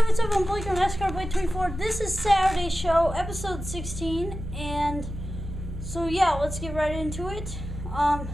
what's up? I'm Blake on NASCAR Blade 24. This is Saturday show, episode 16, and so yeah, let's get right into it. Um,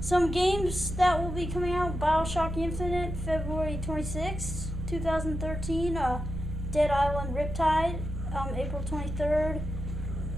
some games that will be coming out: Bioshock Infinite, February 26th, 2013. Uh, Dead Island Riptide, um, April 23rd.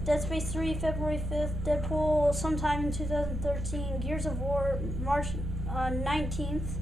Dead Space 3, February 5th. Deadpool, sometime in 2013. Gears of War, March uh, 19th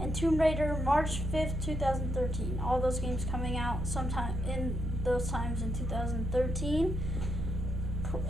and Tomb Raider March 5th, 2013. All those games coming out sometime in those times in 2013.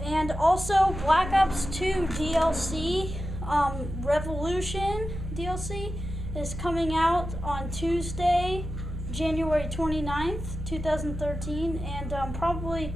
And also Black Ops 2 DLC, um, Revolution DLC is coming out on Tuesday, January 29th, 2013, and um, probably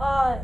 uh,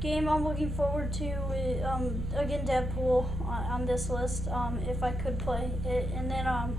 game I'm looking forward to is, um, again Deadpool on, on this list um, if I could play it. And then um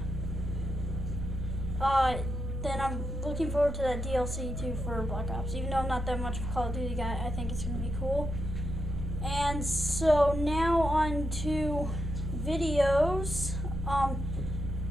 uh then I'm looking forward to that DLC too for Black Ops. Even though I'm not that much of a Call of Duty guy I think it's gonna be cool. And so now on to videos. Um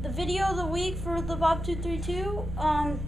the video of the week for the Bob 232 um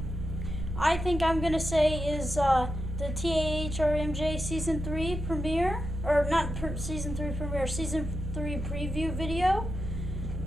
I think I'm gonna say is uh the TAHRMJ season three premiere, or not per, season three premiere, season three preview video,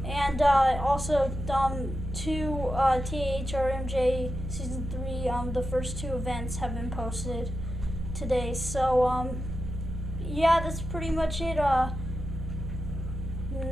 and uh, also um, two uh, TAHRMJ season three. Um, the first two events have been posted today. So um, yeah, that's pretty much it. Uh,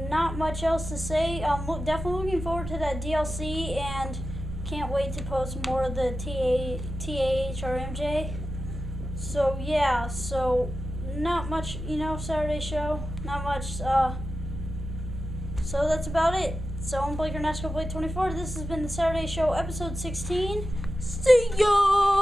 not much else to say. I'm definitely looking forward to that DLC and can't wait to post more of the TA, TAHRMJ. So yeah, so not much, you know, Saturday show, not much. Uh, so that's about it. So I'm Blake NASCAR Blade 24. This has been the Saturday show, episode 16. See ya.